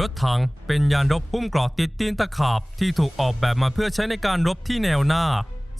รถถังเป็นยานรบพุ่มเกราะติดตีนตะขาบที่ถูกออกแบบมาเพื่อใช้ในการรบที่แนวหน้า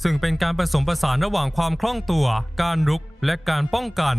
ซึ่งเป็นการผสมผสานระหว่างความคล่องตัว การรุกและการป้องกัน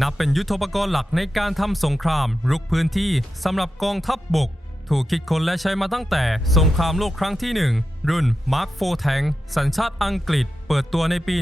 นับเป็นยุทโธปกรณ์หลักในการทำสงคราม รุกพื้นที่สำหรับกองทัพบบก ถูกคิดค้นและใช้มาตั้งแต่สงครามโลกครั้งที่ 1 รุ่น Mark IV Tank สัญชาติอังกฤษ เปิดตัวในปี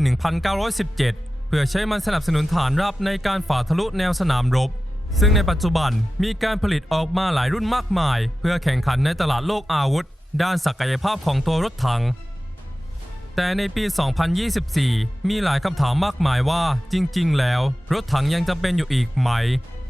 1917 เพื่อใช้มันสนับสนุนฐานราบในการฝ่าทะลุแนวสนามรบ ซึ่งในปัจจุบันมีการผลิตออกมาหลายรุ่นมากมาย เพื่อแข่งขันในตลาดโลกอาวุธ ด้านศักยภาพของตัวรถถัง แต่ในปี 2024 มีหลายคำถามมากมายว่าจริง ๆ แล้ว รถถังยังจำเป็นอยู่อีกไหม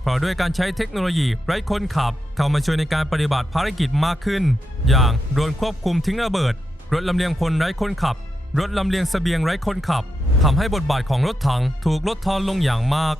เพราะด้วยการใช้เทคโนโลยีไร้คนขับ เข้ามาช่วยในการปฏิบัติภารกิจมากขึ้น อย่างโดรนควบคุมทิ้งระเบิด รถลำเลียงพลไร้คนขับ รถลำเลียงเสบียงไร้คนขับทำให้บทบาทของรถถังถูกลดทอนลงอย่างมาก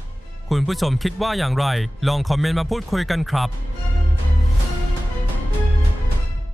คุณผู้ชมคิดว่าอย่างไร ลองคอมเมนต์มาพูดคุยกันครับ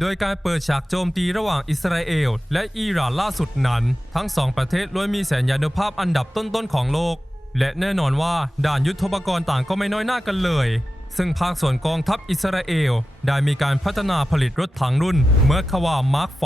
โดยการเปิดฉากโจมตีระหว่างอิสราเอล และอิหร่านล่าสุดนั้น ทั้งสองประเทศล้วนมีแสนยานุภาพอันดับต้นๆของโลก และแน่นอนว่าด่านยุทธปกรณ์ต่างก็ไม่น้อยหน้ากันเลย ซึ่งภาคส่วนกองทัพอิสราเอล ได้มีการพัฒนาผลิตรถถังรุ่นเมอร์คาวามาร์คไฟ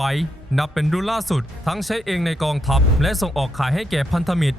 นับเป็นรุ่นล่าสุด ทั้งใช้เองในกองทัพ และส่งออกขายให้แก่พันธมิตร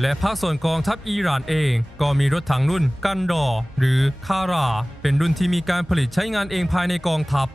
และภาคส่วนกองทัพอิหร่านเองก็มีรถถังรุ่นกันดอ หรือคารา เป็นรุ่นที่มีการผลิตใช้งานเองภายในกองทัพ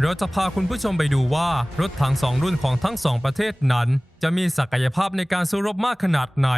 เราจะพาคุณผู้ชมไปดูว่ารถถังสองรุ่นของทั้งสองประเทศนั้น จะมีศักยภาพในการสู้รบมากขนาดไหน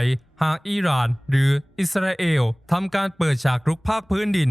หากอิหร่าน หรืออิสราเอลทำการเปิดฉากรุกภาคพื้นดิน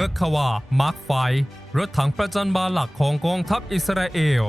อร์คาวามาร์คไฟรถถังประจันบานหลักของกองทัพอิสราเอล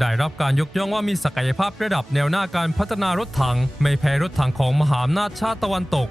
ได้รับการยกย่องว่ามีศักยภาพระดับแนวหน้าการพัฒนารถถัง ไม่แพ้รถถังของมหาอำนาจชาติตะวันตก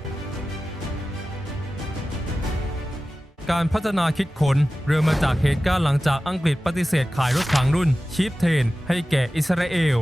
การพัฒนาคิดค้นเริ่มมาจากเหตุการณ์หลังจากอังกฤษปฏิเสธขายรถถังรุ่นชีฟเทนให้แก่อิสราเอล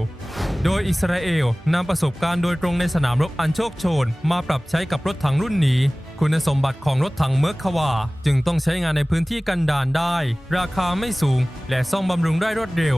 โดยอิสราเอลนำประสบการณ์โดยตรงในสนามรบอันโชคโชน มาปรับใช้กับรถถังรุ่นนี้ คุณสมบัติของรถถังเมอร์คาวาจึงต้องใช้งานในพื้นที่กันดารได้ ราคาไม่สูง และซ่อมบำรุงได้รวดเร็ว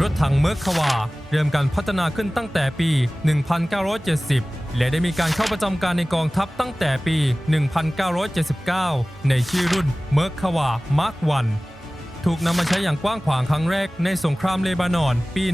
รถถังเมอร์คาวาเริ่มการพัฒนาขึ้นตั้งแต่ปี 1970 และได้มีการเข้าประจำการในกองทัพตั้งแต่ปี 1979 ในชื่อรุ่นเมอร์คาวามาร์ควัน ถูกนำมาใช้อย่างกว้างขวางครั้งแรกในสงครามเลบานอน ปี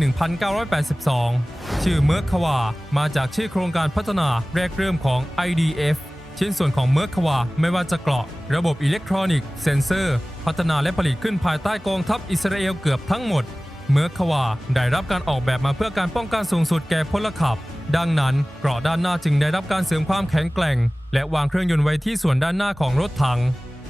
1982 ชื่อเมอร์ควา มาจากชื่อโครงการพัฒนาแรกเริ่มของ IDF ชิ้นส่วนของเมอร์ควาไม่ว่าจะเกราะ ระบบอิเล็กทรอนิกส์เซนเซอร์ พัฒนาและผลิตขึ้นภายใต้กองทัพอิสราเอลเกือบทั้งหมด เมอร์ควาได้รับการออกแบบมาเพื่อการป้องกันสูงสุดแก่พลขับ ดังนั้นเกราะด้านหน้าจึงได้รับการเสริมความแข็งแกร่ง และวางเครื่องยนต์ไว้ที่ส่วนด้านหน้าของรถถัง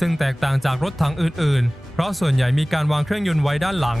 ซึ่งแตกต่างจากรถถังอื่นๆ เพราะส่วนใหญ่มีการวางเครื่องยนต์ไว้ด้านหลัง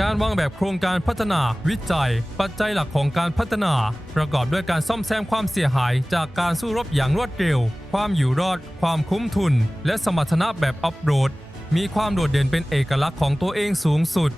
การวางแบบโครงการพัฒนา วิจัย ปัจจัยหลักของการพัฒนา ประกอบด้วยการซ่อมแซมความเสียหาย จากการสู้รบอย่างรวดเร็ว ความอยู่รอด ความคุ้มทุน และสมรรถนะแบบออฟโรดมีความโดดเด่นเป็นเอกลักษณ์ของตัวเองสูงสุด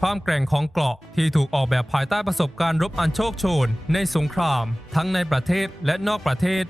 ความแกร่งของเกราะที่ถูกออกแบบภายใต้ประสบการณ์รบอันโชคโชน ในสงคราม ทั้งในประเทศและนอกประเทศ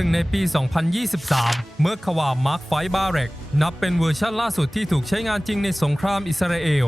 ซึ่งในปี 2023 เมื่อความาร์คไฟบาเรกนับเป็นเวอร์ชันล่าสุดที่ถูกใช้งานจริงในสงครามอิสราเอล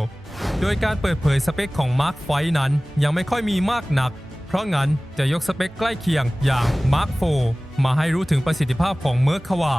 โดยการเปิดเผยสเปคของมาร์คไฟนั้นยังไม่ค่อยมีมากนัก เพราะงั้นจะยกสเปคใกล้เคียงอย่างมาร์ค4มาให้รู้ถึงประสิทธิภาพของเมอร์ควา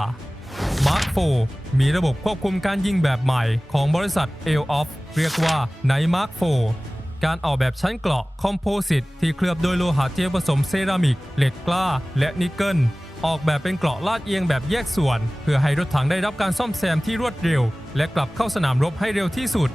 มาร์ค4มีระบบควบคุมการยิงแบบใหม่ของบริษัทเอลออฟเรียกว่าไนมาร์ค4การออกแบบชั้นเกราะคอมโพสิตที่เคลือบโดยโลหะเจลผสมเซรามิก เหล็กกล้า และนิกเกิล ออกแบบเป็นเกราะลาดเอียงแบบแยกส่วน เพื่อให้รถถังได้รับการซ่อมแซมที่รวดเร็ว และกลับเข้าสนามรบให้เร็วที่สุด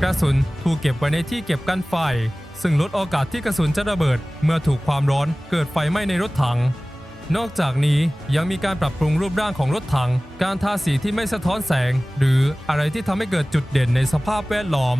กระสุนถูกเก็บไว้ในที่เก็บกันไฟ ซึ่งลดโอกาสที่กระสุนจะระเบิด เมื่อถูกความร้อนเกิดไฟไหม้ในรถถัง นอกจากนี้ยังมีการปรับปรุงรูปร่างของรถถัง การทาสีที่ไม่สะท้อนแสง หรืออะไรที่ทำให้เกิดจุดเด่นในสภาพแวดล้อม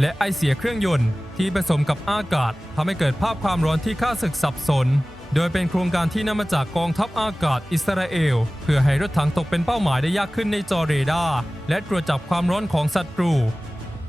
และไอเสียเครื่องยนต์ที่ผสมกับอากาศทำให้เกิดภาพความร้อนที่ค่าศึกสับสน โดยเป็นโครงการที่นำมาจากกองทัพอากาศอิสราเอล เพื่อให้รถถังตกเป็นเป้าหมายได้ยากขึ้นในจอเรดาร์และตรวจจับความร้อนของศัตรู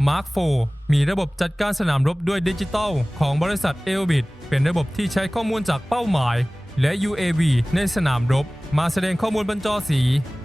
Mark 4มีระบบจัดการสนามรบด้วยดิจิตอลของบริษัทเอลบิดเป็นระบบที่ใช้ข้อมูลจากเป้าหมาย และ UAV ในสนามรบ มาแสดงข้อมูลบนจอสี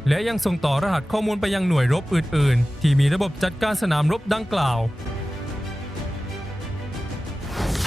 และยังส่งต่อรหัสข้อมูลไปยังหน่วยรบอื่น ๆ ที่มีระบบจัดการสนามรบดังกล่าว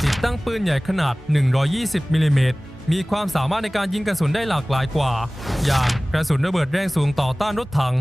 ติดตั้งปืนใหญ่ขนาด 120มิลลิเมตร มีความสามารถในการยิงกระสุนได้หลากหลายกว่า อย่างกระสุนระเบิดแรงสูงต่อต้านรถถัง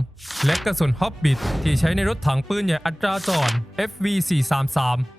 และกระสุนฮอปบิทที่ใช้ในรถถังปืนใหญ่อัตราจร FV433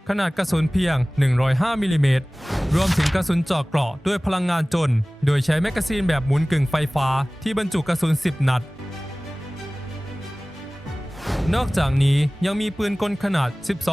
ขนาดกระสุนเพียง 105มิลลิเมตรรวมถึงกระสุนเจาะเกราะด้วยพลังงานจน โดยใช้แมกกาซีนแบบหมุนกึ่งไฟฟ้าที่บรรจุกระสุน 10 นัดนอกจากนี้ยังมีปืนกลขนาด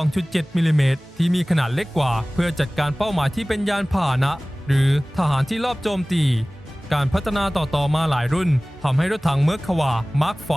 12.7มิลลิเมตรที่มีขนาดเล็กกว่า เพื่อจัดการเป้าหมายที่เป็นยานพาหนะ หรือทหารที่ลอบโจมตี การพัฒนาต่อๆมาหลายรุ่นทำให้รถถังเมอร์ความาร์คไฟ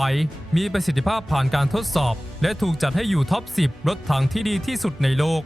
มีประสิทธิภาพผ่านการทดสอบ และถูกจัดให้อยู่ท็อป 10 รถถังที่ดีที่สุดในโลก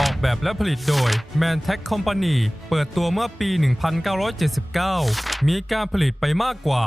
ออกแบบและผลิตโดย Man Tech Company เปิดตัวเมื่อปี 1979 มีการผลิตไปมากกว่า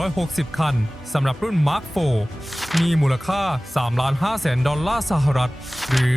360 คันสำหรับรุ่น Mark IV มีมูลค่า3ล้าน5แสนดอลลาร์สหรัฐ หรือ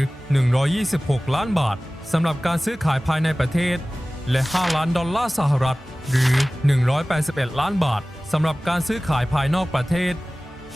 126 ล้านบาท สำหรับการซื้อขายภายในประเทศ และ 5 ล้านดอลลาร์สหรัฐ หรือ 181 ล้านบาทสำหรับการซื้อขายภายนอกประเทศ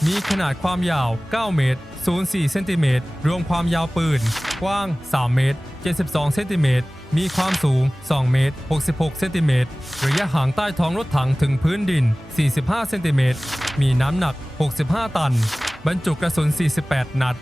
มีขนาดความยาว 9 เมตร 04 เซนติเมตร รวมความยาวปืน กว้าง 3 เมตร 72 เซนติเมตร มีความสูง 2 เมตร 66 เซนติเมตร ระยะห่างใต้ท้องรถถังถึงพื้นดิน 45 เซนติเมตร มีน้ำหนัก 65 ตัน บรรจุกระสุน 48 นัด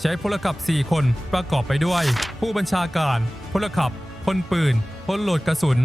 ใช้พลขับ 4 คนประกอบไปด้วย ผู้บัญชาการพลขับพลปืนพลโหลดกระสุน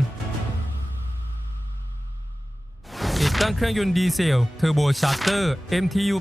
ติดตั้งเครื่องยนต์ดีเซลเทอร์โบชาร์เตอร์ MTU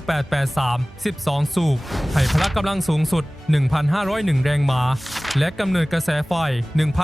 883 12 สูบให้พละกำลังสูงสุด 1,501 แรงม้า และกำเนิดกระแสไฟ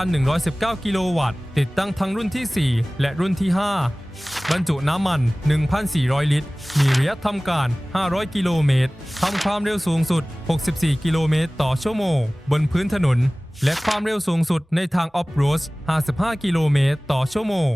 1,119 กิโลวัตต์ ติดตั้งทั้งรุ่นที่ 4 และรุ่นที่ 5 บรรจุน้ำมัน 1,400 ลิตร มีระยะทำการ 500 กิโลเมตร ทำความเร็วสูงสุด 64 กิโลเมตรต่อชั่วโมง บนพื้นถนน และความเร็วสูงสุดในทางออฟโรด55 กิโลเมตรต่อชั่วโมง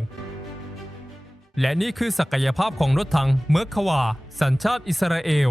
และนี่คือศักยภาพของรถถังเมอร์ควา สัญชาติอิสราเอล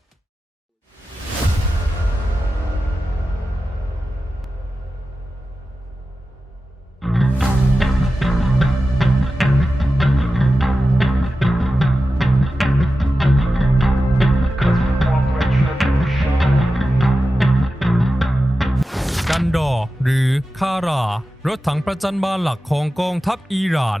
นดอร์หรือคารารถถังประจันบานหลักของกองทัพอิหร่าน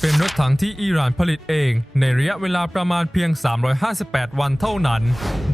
เป็นรถถังที่อิหร่านผลิตเอง ในระยะเวลาประมาณเพียง 358 วันเท่านั้น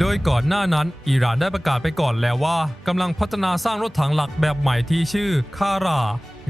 โดยก่อนหน้านั้นอิหร่านได้ประกาศไปก่อนแล้วว่ากำลังพัฒนาสร้างรถถังหลักแบบใหม่ที่ชื่อคารา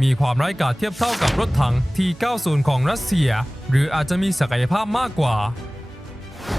มีความไร้กาจเทียบเท่ากับรถถัง T90 ของรัสเซีย หรืออาจจะมีศักยภาพมากกว่า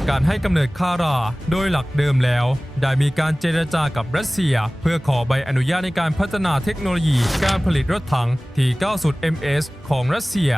การให้กำเนิดคาราโดยหลักเดิมแล้ว ได้มีการเจรจากับรัสเซีย เพื่อขอใบอนุญาตในการพัฒนาเทคโนโลยีการผลิตรถถังที่90 MS ของรัสเซีย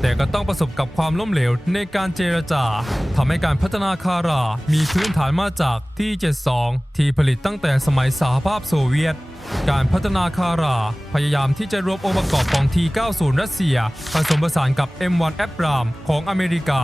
แต่ก็ต้องประสบกับความล้มเหลวในการเจรจาทำให้การพัฒนาคารา มีพื้นฐานมาจากที่ 72 ที่ผลิตตั้งแต่สมัยสหภาพโซเวียต การพัฒนาคารา พยายามที่จะรวมองค์ประกอบของ T90 รัสเซีย ผสมผสานกับ M1 Abram ของอเมริกา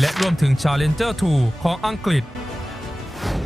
และรวมถึง Challenger 2 ของอังกฤษ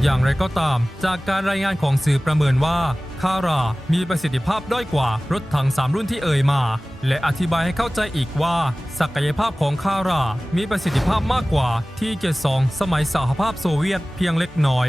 อย่างไรก็ตาม จากการรายงานของสื่อประเมินว่า คารา มีประสิทธิภาพด้อยกว่ารถถัง 3 รุ่นที่เอ่ยมา และอธิบายให้เข้าใจอีกว่า ศักยภาพของคารา มีประสิทธิภาพมากกว่าที่ 72 สมัยสหภาพโซเวียตเพียงเล็กน้อย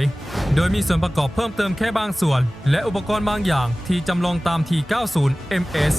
โดยมีส่วนประกอบเพิ่มเติมแค่บางส่วน และอุปกรณ์บางอย่างที่จำลองตาม T90 MS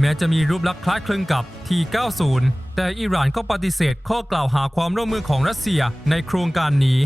แม้จะมีรูปลักษณ์คล้ายคลึงกับ T90 แต่อิหร่านก็ปฏิเสธข้อกล่าวหาความร่วมมือของรัสเซียในโครงการนี้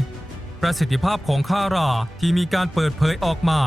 ประสิทธิภาพของคาราที่มีการเปิดเผยออกมา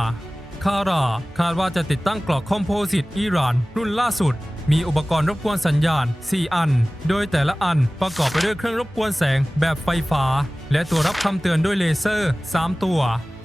คาราคาดว่าจะติดตั้งกรอกคอมโพสิตอิหร่าน รุ่นล่าสุด มีอุปกรณ์รบกวนสัญญาณ 4 อัน โดยแต่ละอันประกอบไปด้วยเครื่องรบกวนแสงแบบไฟฟ้า และตัวรับคำเตือนด้วยเลเซอร์ 3 ตัว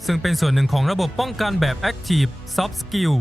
ซึ่งเป็นส่วนหนึ่งของระบบป้องกันแบบ Active Soft Skill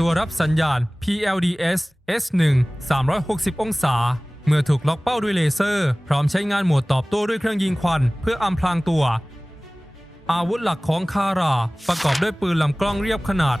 ตัวรับสัญญาณ PLDS S1 360 องศา เมื่อถูกล็อกเป้าด้วยเลเซอร์ พร้อมใช้งานโหมดตอบโต้ด้วยเครื่องยิงควัน เพื่ออำพรางตัว อาวุธหลักของคารา ประกอบด้วยปืนลำกล้องเรียบขนาด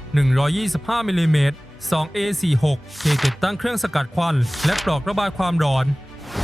125มิลลิเมตร 2A46 ที่ติดตั้งเครื่องสกัดควัน และปลอกระบายความร้อน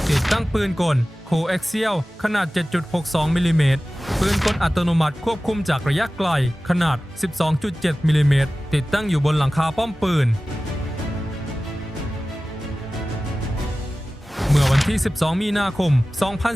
ติดตั้งปืนกลโคเอ็กเซียลขนาด 7.62 มิลลิเมตร ปืนกลอัตโนมัติควบคุมจากระยะไกล ขนาด 12.7 มิลลิเมตร ติดตั้งอยู่บนหลังคาป้อมปืน เมื่อวันที่ 12 มีนาคม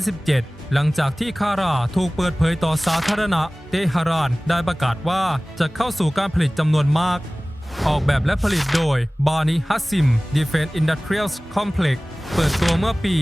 2017 หลังจากที่คาราถูกเปิดเผยต่อสาธารณะ เตหะรานได้ประกาศว่าจะเข้าสู่การผลิตจำนวนมาก ออกแบบและผลิตโดยบานิฮัสซิม Defense Industrials Complex เปิดตัวเมื่อปี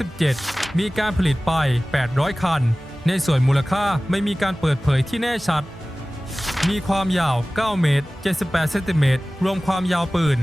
2017 มีการผลิตไป 800 คัน ในส่วนมูลค่าไม่มีการเปิดเผยที่แน่ชัด มีความยาว 9 เมตร 78 เซนติเมตร รวมความยาวปืน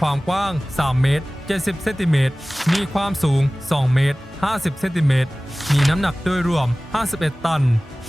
ความกว้าง 3 เมตร 70 เซนติเมตร มีความสูง 2 เมตร 50 เซนติเมตร มีน้ำหนักโดยรวม 51 ตัน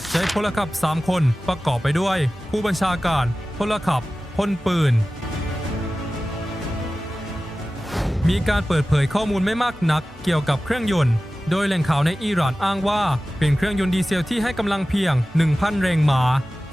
ใช้พลขับ 3 คนประกอบไปด้วย ผู้บัญชาการพลขับพลปืน มีการเปิดเผยข้อมูลไม่มากนักเกี่ยวกับเครื่องยนต์ โดยแหล่งข่าวในอิหร่านอ้างว่า เป็นเครื่องยนต์ดีเซลที่ให้กำลังเพียง 1,000 แรงม้า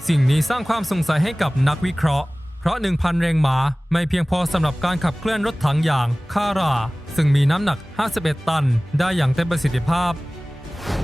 สิ่งนี้สร้างความสงสัยให้กับนักวิเคราะห์ เพราะ 1,000 แรงม้าไม่เพียงพอสำหรับการขับเคลื่อนรถถังอย่างคาราซึ่งมีน้ำหนัก 51 ตัน ได้อย่างเต็มประสิทธิภาพ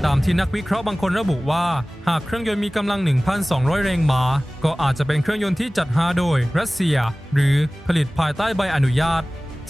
ตามที่นักวิเคราะห์บางคนระบุว่า หากเครื่องยนต์มีกำลัง 1,200 แรงม้า ก็อาจจะเป็นเครื่องยนต์ที่จัดหาโดยรัสเซีย หรือผลิตภายใต้ใบอนุญาต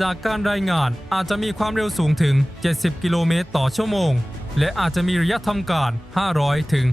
จากการรายงานอาจจะมีความเร็วสูงถึง 70 กิโลเมตรต่อชั่วโมง และอาจจะมีระยะทำการ 500 ถึง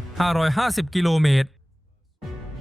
550 กิโลเมตร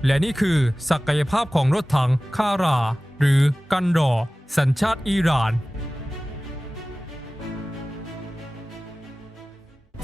และนี่คือศักยภาพของรถถังคารา หรือกันรอสัญชาติอิหร่าน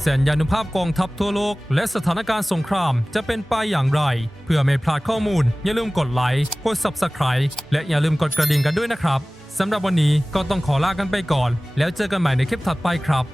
แสนยานุภาพกองทัพทั่วโลก และสถานการณ์สงครามจะเป็นไปอย่างไร เพื่อไม่พลาดข้อมูล อย่าลืมกดไลค์ กด Subscribe และอย่าลืมกดกระดิ่งกันด้วยนะครับ สำหรับวันนี้ก็ต้องขอลากันไปก่อน แล้วเจอกันใหม่ในคลิปถัดไปครับ